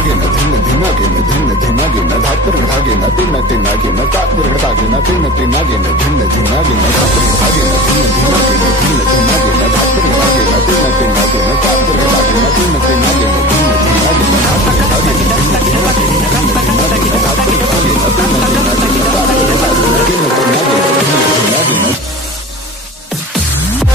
ಧಾಗಿನ ಧಿನ್ನ ಧಿನ್ನಗಿನ ಧಿನ್ನ ಧಿನ್ನಗಿನ ಧಾತೃಢಾಗಿನ ತಿನ್ನ ತಿನ್ನಗಿನ ತಾತ್ಪೃಢಾಗಿನ ತಿನ್ನ ತಿನ್ನಗಿನ ಧಿನ್ನ ಧಿನ್ನಗಿನ ಧಾತೃಢಾಗಿನ ಧಿನ್ನ ಧಿನ್ನ